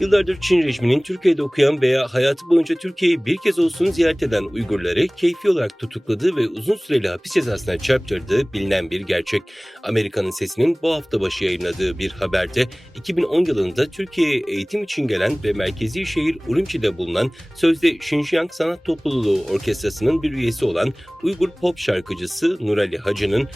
Yıllardır Çin rejiminin Türkiye'de okuyan veya hayatı boyunca Türkiye'yi bir kez olsun ziyaret eden Uygurları keyfi olarak tutukladığı ve uzun süreli hapis cezasına çarptırdığı bilinen bir gerçek. Amerika'nın sesinin bu hafta başı yayınladığı bir haberde 2010 yılında Türkiye'ye eğitim için gelen ve merkezi şehir Urumçi'de bulunan sözde Xinjiang Sanat Topluluğu Orkestrası'nın bir üyesi olan Uygur pop şarkıcısı Nurali Hacı'nın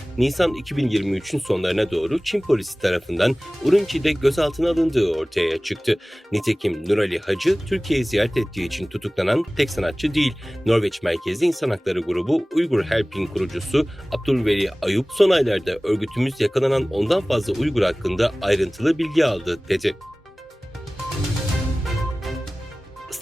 Nisan 2023'ün sonlarına doğru Çin polisi tarafından Urumçi'de gözaltına alındığı ortaya çıktı. Nitekim Nurali Hacı, Türkiye'yi ziyaret ettiği için tutuklanan tek sanatçı değil. Norveç merkezli İnsan Hakları Grubu Uygur Help'in kurucusu Abdülveli Ayup son aylarda örgütümüz yakalanan ondan fazla Uygur hakkında ayrıntılı bilgi aldı dedi.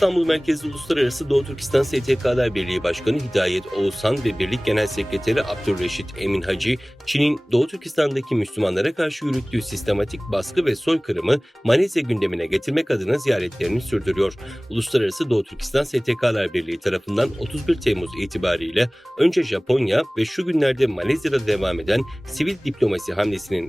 İstanbul merkezli Uluslararası Doğu Türkistan STK'lar Birliği Başkanı Hidayet Oğuzhan ve Birlik Genel Sekreteri Abdülreşit Emin Hacı, Çin'in Doğu Türkistan'daki Müslümanlara karşı yürüttüğü sistematik baskı ve soykırımı Malezya gündemine getirmek adına ziyaretlerini sürdürüyor. Uluslararası Doğu Türkistan STK'lar Birliği tarafından 31 Temmuz itibariyle önce Japonya ve şu günlerde Malezya'da devam eden sivil diplomasi hamlesinin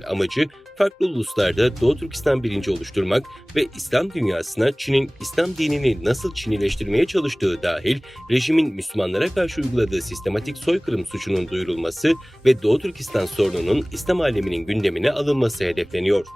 amacı farklı uluslarda Doğu Türkistan bilinci oluşturmak ve İslam dünyasına Çin'in İslam dinini nasıl Çinileştirmeye çalıştığı dahil rejimin Müslümanlara karşı uyguladığı sistematik soykırım suçunun duyurulması ve Doğu Türkistan sorununun İslam aleminin gündemine alınması hedefleniyor.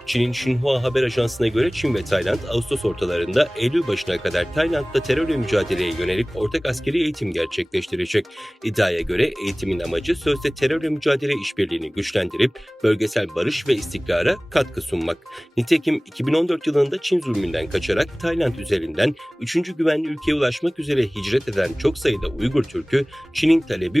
Çin'in Xinhua haber ajansına göre Çin ve Tayland Ağustos ortalarında Eylül başına kadar Tayland'da terörle mücadeleye yönelik ortak askeri eğitim gerçekleştirecek. İddiaya göre eğitimin amacı sözde terörle mücadele işbirliğini güçlendirip bölgesel barış ve istikrara katkı sunmak. Nitekim 2014 yılında Çin zulmünden kaçarak Tayland üzerinden 3. güvenli ülkeye ulaşmak üzere hicret eden çok sayıda Uygur Türk'ü Çin'in talebi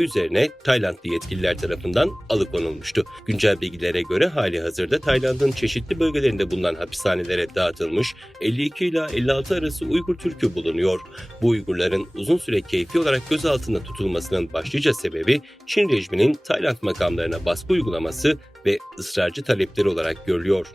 üzerine Taylandlı yetkililer tarafından alıkonulmuştu. Güncel bilgilere göre hali hazırda Tayland'ın çeşitli bölgelerinde bulunan hapishanelere dağıtılmış 52 ila 56 arası Uygur Türk'ü bulunuyor. Bu Uygurların uzun süre keyfi olarak gözaltında tutulmasının başlıca sebebi Çin rejiminin Tayland makamlarına baskı uygulaması ve ısrarcı talepleri olarak görülüyor.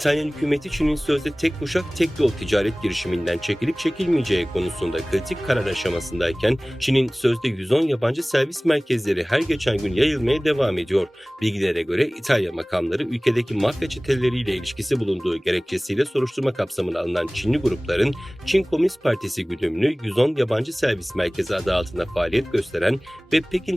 İtalyan hükümeti Çin'in sözde tek kuşak tek yol ticaret girişiminden çekilip çekilmeyeceği konusunda kritik karar aşamasındayken Çin'in sözde 110 yabancı servis merkezleri her geçen gün yayılmaya devam ediyor. Bilgilere göre İtalya makamları ülkedeki mafya çeteleriyle ilişkisi bulunduğu gerekçesiyle soruşturma kapsamına alınan Çinli grupların Çin Komünist Partisi güdümlü 110 yabancı servis merkezi adı altında faaliyet gösteren ve Pekin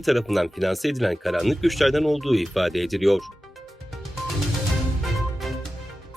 tarafından finanse edilen karanlık güçlerden olduğu ifade ediliyor.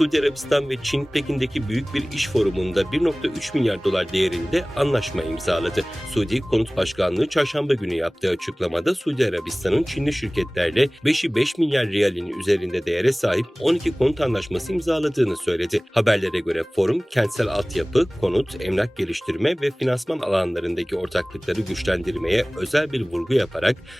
Suudi Arabistan ve Çin Pekin'deki büyük bir iş forumunda 1.3 milyar dolar değerinde anlaşma imzaladı. Suudi Konut Başkanlığı çarşamba günü yaptığı açıklamada Suudi Arabistan'ın Çinli şirketlerle 5'i 5 milyar riyalin üzerinde değere sahip 12 konut anlaşması imzaladığını söyledi. Haberlere göre forum kentsel altyapı, konut, emlak geliştirme ve finansman alanlarındaki ortaklıkları güçlendirmeye özel bir vurgu yaparak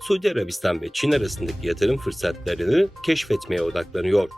Suudi Arabistan ve Çin arasındaki yatırım fırsatlarını keşfetmeye odaklanıyor.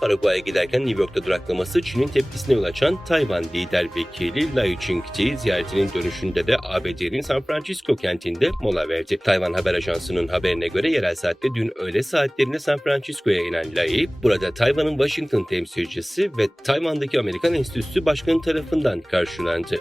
Paraguay'a giderken New York'ta duraklaması Çin'in tepkisine yol açan Tayvan lider vekili Lai Ching-te ziyaretinin dönüşünde de ABD'nin San Francisco kentinde mola verdi. Tayvan Haber Ajansı'nın haberine göre yerel saatte dün öğle saatlerinde San Francisco'ya inen Lai, burada Tayvan'ın Washington temsilcisi ve Tayvan'daki Amerikan Enstitüsü Başkanı tarafından karşılandı.